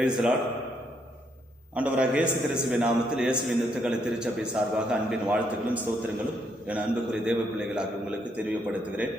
பிரைஸ்லாட் ஆண்டவராக இயேசு கிறிஸ்துவின் நாமத்தில் இயேசுவின் நித்துக்களை திருச்சபை சார்பாக அன்பின் வாழ்த்துக்களும் ஸ்தோத்திரங்களும் என் அன்புக்குரிய தேவ பிள்ளைகளாக உங்களுக்கு தெரியப்படுத்துகிறேன்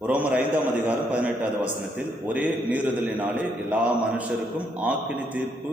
ரோமர் ஐந்தாம் அதிகாரம் பதினெட்டாவது வசனத்தில் ஒரே மீறுதலினாலே எல்லா மனுஷருக்கும் ஆக்கினி தீர்ப்பு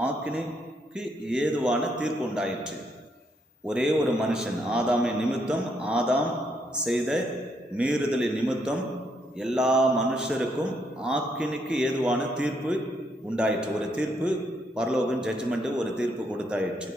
ஆக்கினிக்கு ஏதுவான தீர்ப்பு உண்டாயிற்று. ஒரே ஒரு மனுஷன் ஆதாமை நிமித்தம் ஆதாம் செய்த மீறுதலின் நிமித்தம் எல்லா மனுஷருக்கும் ஆக்கினிக்கு ஏதுவான தீர்ப்பு உண்டாயிற்று. ஒரு தீர்ப்பு பரலோகன் ஜட்ஜ்மெண்ட்டு ஒரு தீர்ப்பு கொடுத்தாயிற்று.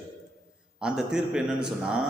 அந்த தீர்ப்பு என்னன்னு சொன்னால்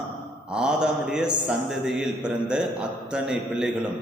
ஆதாமுடைய சந்ததியில் பிறந்த அத்தனை பிள்ளைகளும்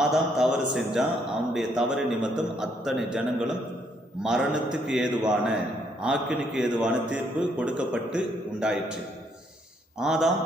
ஆதாம் தவறு செஞ்சால் அவனுடைய தவறு நிமித்தம் அத்தனை ஜனங்களும் மரணத்துக்கு ஏதுவான ஆக்கினிக்கு ஏதுவான தீர்ப்பு கொடுக்கப்பட்டு உண்டாயிற்று. ஆதாம்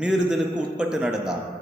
மீறுதலுக்கு உட்பட்டு நடந்தான்.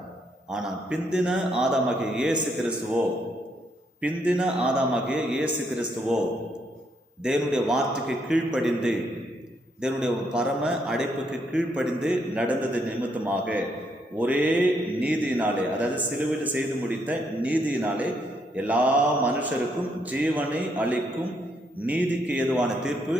ஆனால் பிந்தின ஆதாமாகிய இயேசு கிறிஸ்துவோ பிந்தின ஆதாமாகிய இயேசு கிறிஸ்துவோ தேவனுடைய வார்த்தைக்கு கீழ்ப்படிந்து தேவனுடைய பரம அடைப்புக்கு கீழ்ப்படிந்து நடந்தது நிமித்தமாக ஒரே நீதியினாலே அதாவது சிலுவையில் செய்து முடித்த நீதியினாலே எல்லா மனுஷருக்கும் ஜீவனை அளிக்கும் நீதிக்கு ஏதுவான தீர்ப்பு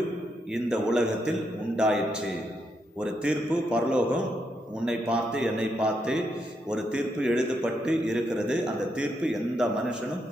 இந்த உலகத்தில் உண்டாயிற்று. ஒரு தீர்ப்பு பரலோகம் உன்னை பார்த்து என்னை பார்த்து ஒரு தீர்ப்பு எழுதப்பட்டு இருக்கிறது. அந்த தீர்ப்பு எந்த மனுஷனும்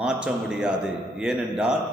மாற்ற முடியாது. ஏனென்றால்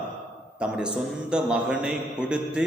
தம்முடைய சொந்த மகனை கொடுத்து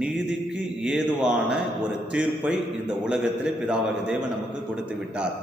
நீதிக்கு ஏதுவான ஒரு தீர்ப்பை இந்த உலகத்திலே பிதாவாக தேவன் நமக்கு கொடுத்து விட்டார்.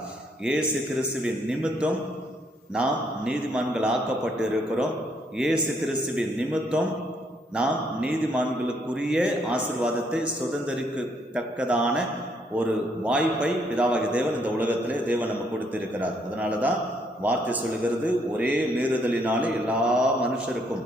இயேசு கிறிஸ்துவின் நிமித்தம் நாம் நீதிமான்கள் ஆக்கப்பட்டு இருக்கிறோம் இயேசு கிறிஸ்துவின் நிமித்தம் நாம் நீதிமான்களுக்குரிய ஆசிர்வாதத்தை சுதந்திரிக்கத்தக்கதான ஒரு வாய்ப்பை பிதாவாகிய தேவன் இந்த உலகத்திலே தேவன் நம்ம கொடுத்திருக்கிறார். அதனால தான் வார்த்தை சொல்லுகிறது ஒரே மீறுதலினாலே எல்லா மனுஷருக்கும்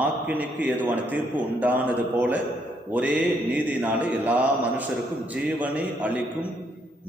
ஆக்கினிக்கு ஏதுவான தீர்ப்பு உண்டானது போல ஒரே நீதினாலே எல்லா மனுஷருக்கும் ஜீவனை அளிக்கும்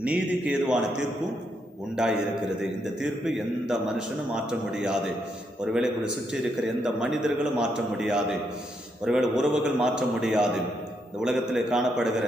நீதிக்கு ஏதுவான தீர்ப்பும் உண்டாயிருக்கிறது. இந்த தீர்ப்பு எந்த மனுஷனும் மாற்ற முடியாது. ஒருவேளை கூட சுற்றி இருக்கிற எந்த மனிதர்களும் மாற்ற முடியாது. ஒருவேளை உறவுகள் மாற்ற முடியாது. இந்த உலகத்தில் காணப்படுகிற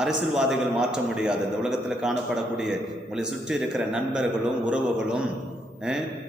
அரசியல்வாதிகள் மாற்ற முடியாது. இந்த உலகத்தில் காணப்படக்கூடிய உங்களை சுற்றி இருக்கிற நண்பர்களும் உறவுகளும்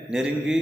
நெருங்கி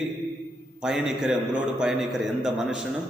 பயணிக்கிற உங்களோடு பயணிக்கிற எந்த மனுஷனும்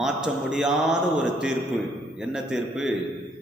மாற்ற முடியாத ஒரு தீர்ப்பு. என்ன தீர்ப்பு?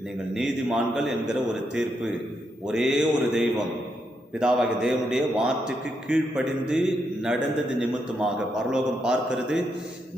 நீங்கள் நீதிமான்கள் என்கிற ஒரு தீர்ப்பு. ஒரே ஒரு தெய்வம். பிதாவாகிய தேவனுடைய வார்த்தைக்கு கீழ்ப்படிந்து நடந்தது நிமித்தமாக பரலோகம் பார்க்கிறது.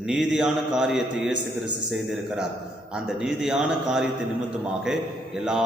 நீதியான காரியத்தை இயேசு கிறிஸ்து செய்திருக்கிறார். அந்த நீதியான காரியத்தை நிமித்தமாக எல்லா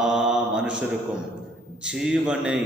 மனுஷருக்கும் ஜீவனை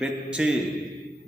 பெற்று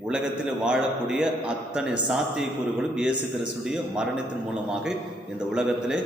உலகத்தில் வாழக்கூடிய அத்தனை சாத்தியக்கூறுகளும் இயேசு கிறிஸ்துடைய மரணத்தின் மூலமாக இந்த உலகத்திலே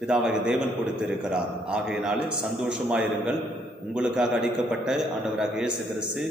பிதாவாக தேவன் கொடுத்திருக்கிறார். ஆகையினாலே சந்தோஷமாயிருங்கள். உங்களுக்காக அடிக்கப்பட்ட ஆண்டவராக இயேசு கிறிஸ்து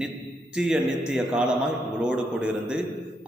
நித் நித்திய நித்திய காலமாய் உங்களோடு கூட இருந்து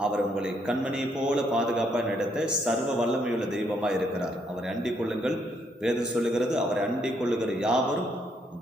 அவர் உங்களை கண்மணியை போல பாதுகாப்பாக நடத்த சர்வ வல்லமையுள்ள தெய்வமாக இருக்கிறார். அவரை அண்டிக் கொள்ளுங்கள். வேதம் சொல்லுகிறது அவரை அண்டிக் கொள்ளுகிற யாவரும்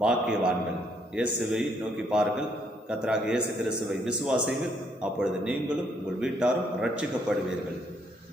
பாக்கியவான்கள். இயேசுவை நோக்கி பாருங்கள். கத்தராக இயேசு கிறிஸ்துவை விசுவாசிங்கள் அப்பொழுது நீங்களும் உங்கள் வீட்டாரும் ரட்சிக்கப்படுவீர்கள்.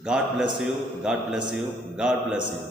God bless you God bless you God bless you